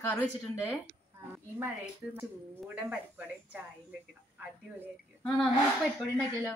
മഴക്കാറ് വെച്ചിട്ടുണ്ട്. ഈ മഴയത്ത് ചൂടൻ പരിപ്പടയും ചായയും വെക്കണം അടിപൊളിയായിരിക്കും. ആണോ നമുക്ക് പരിപ്പടി ഉണ്ടാക്കിയാലോ?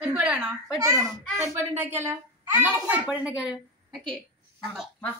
പരിപ്പട വേണോ? പരിപ്പടി വേണോ? പരിപ്പട ഉണ്ടാക്കിയാലോ? എന്നാ നമുക്ക് പരിപ്പടി ഉണ്ടാക്കിയാലോ? ഓക്കെ. വാ.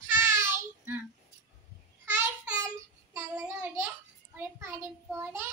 പരിപ്പോടെ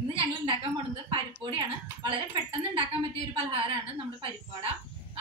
ഇന്ന് ഞങ്ങൾ ഉണ്ടാക്കാൻ പോകുന്നത് പരിപ്പോടിയാണ് വളരെ പെട്ടെന്ന് ഉണ്ടാക്കാൻ പറ്റിയ ഒരു പലഹാരമാണ് നമ്മുടെ പരിപ്പോട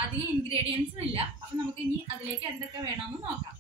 അധികം ഇൻഗ്രീഡിയൻസും ഇല്ല. അപ്പൊ നമുക്ക് ഇനി അതിലേക്ക് എന്തൊക്കെ വേണമെന്ന് നോക്കാം.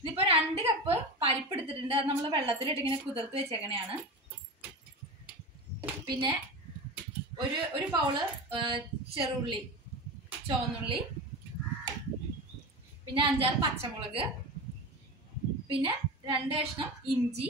ഇതിപ്പോ രണ്ട് കപ്പ് പരിപ്പ് എടുത്തിട്ടുണ്ട് അത് നമ്മൾ വെള്ളത്തിലിട്ട് ഇങ്ങനെ കുതിർത്ത് വെച്ചേക്കണെയാണ്. പിന്നെ ഒരു ഒരു പൗൾ ചെറുള്ളി ചുവന്നുള്ളി പിന്നെ അഞ്ചാറ് പച്ചമുളക് പിന്നെ രണ്ട് കഷ്ണം ഇഞ്ചി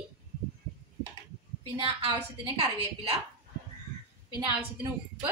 പിന്നെ ആവശ്യത്തിന് കറിവേപ്പില പിന്നെ ആവശ്യത്തിന് ഉപ്പ്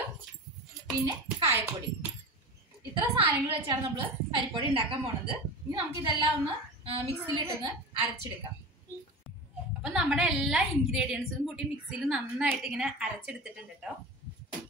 പിന്നെ കായപ്പൊടി. ഇത്ര സാധനങ്ങൾ വെച്ചാണ് നമ്മൾ പരിപ്പൊടി ഉണ്ടാക്കാൻ പോണത്. ഇനി നമുക്ക് ഇതെല്ലാം ഒന്ന് മിക്സിയിലിട്ടൊന്ന് അരച്ചെടുക്കാം. അപ്പൊ നമ്മുടെ എല്ലാ ഇൻഗ്രീഡിയൻസും കൂട്ടി മിക്സിയിൽ നന്നായിട്ട് ഇങ്ങനെ അരച്ചെടുത്തിട്ടുണ്ട് കേട്ടോ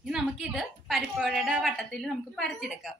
ഇനി നമുക്കിത് പരിപ്പുഴയുടെ വട്ടത്തിൽ നമുക്ക് പരത്തിയെടുക്കാം.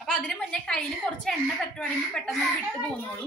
അപ്പൊ അതിന് മുന്നേ കയ്യിൽ കുറച്ച് എണ്ണ പറ്റുവാണെങ്കിൽ പെട്ടെന്ന് വിട്ടു പോകുന്നുള്ളൂ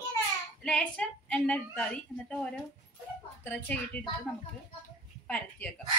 ലേശം എണ്ണ എടുത്താൽ മതി. എന്നിട്ട് ഓരോ ഇത്ര ചെയ്തിട്ട് നമുക്ക് പരത്തി വെക്കാം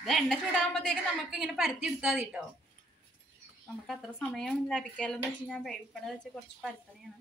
ഇത് എണ്ണ ചൂടാകുമ്പോഴത്തേക്ക് നമുക്ക് ഇങ്ങനെ പരത്തി എടുത്താൽ മതി കേട്ടോ നമുക്ക് അത്ര സമയം ലഭിക്കാമല്ലോ എന്ന് വെച്ച് കഴിഞ്ഞാൽ വേവിപ്പണ വെച്ച് കുറച്ച് പരത്തണയാണ്.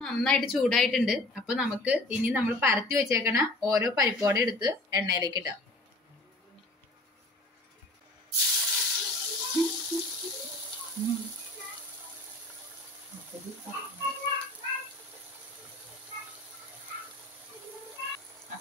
നന്നായിട്ട് ചൂടായിട്ടുണ്ട്. അപ്പൊ നമുക്ക് ഇനി നമ്മൾ പരത്തി വെച്ചേക്കണ ഓരോ പരിപ്പോടെ എടുത്ത് എണ്ണയിലേക്ക് ഇടാം.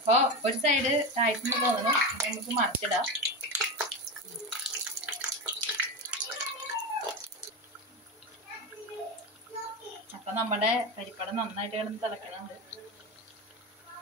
അപ്പൊ ഒരു സൈഡ് തോന്നുന്നു അപ്പൊ നമുക്ക് മറിച്ചിടാം. അപ്പൊ നമ്മുടെ പരിപ്പട നന്നായിട്ട് കിടന്ന് തിളക്കണുണ്ട്.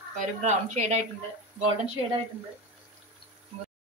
അപ്പൊ ഒരു ബ്രൗൺ ഷെയ്ഡ് ആയിട്ടുണ്ട്. ഗോൾഡൻ ഷെയ്ഡ് ആയിട്ടുണ്ട്.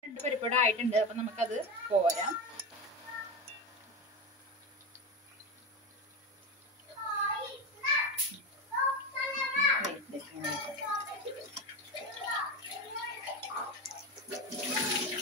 രണ്ട് പരിപ്പട ആയിട്ടുണ്ട്. അപ്പൊ നമുക്കത് പോരാം.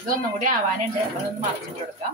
ഇതൊന്നും കൂടി ആവാനുണ്ട്. അപ്പൊ അതൊന്ന് മറിച്ചിട്ട് കൊടുക്കാം.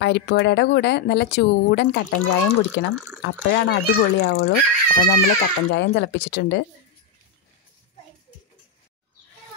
പരിപ്പുവടയുടെ കൂടെ നല്ല ചൂടൻ കട്ടൻ ചായയും കുടിക്കണം. അപ്പോഴാണ് അടിപൊളിയാവുള്ളൂ. അപ്പോൾ നമ്മൾ കട്ടൻ ചായയും തിളപ്പിച്ചിട്ടുണ്ട്.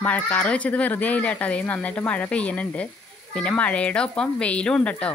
മഴക്കാറ് വെച്ചത് വെറുതെ ആയില്ല കേട്ടോ. അതേ നന്നായിട്ട് മഴ പെയ്യുന്നുണ്ട്. പിന്നെ മഴയുടെ ഒപ്പം വെയിലും ഉണ്ട് കേട്ടോ.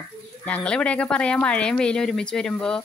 ഞങ്ങളിവിടെയൊക്കെ പറയാം മഴയും വെയിലും ഒരുമിച്ച് വരുമ്പോൾ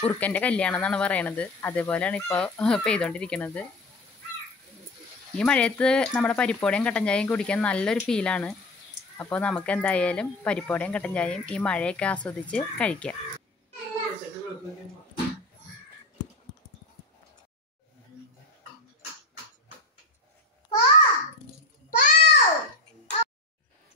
കുറുക്കന്റെ കല്യാണം എന്നാണ് പറയണത്. അതേപോലെയാണ് ഇപ്പോൾ പെയ്തുകൊണ്ടിരിക്കുന്നത് ഈ മഴയത്ത് നമ്മുടെ പരിപ്പോടയും കട്ടൻ ചായയും കുടിക്കാൻ നല്ലൊരു ഫീലാണ്. അപ്പോൾ നമുക്ക് എന്തായാലും പരിപ്പോടയും കട്ടൻ ചായയും ഈ മഴയൊക്കെ ആസ്വദിച്ച് കഴിക്കാം.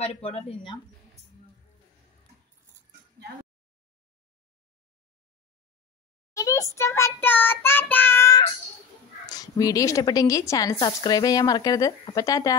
പരിപ്പോട തിന്നാം. വീഡിയോ ഇഷ്ടപ്പെട്ടെങ്കിൽ ചാനൽ സബ്സ്ക്രൈബ് ചെയ്യാൻ മറക്കരുത്. അപ്പോൾ ടാറ്റാ.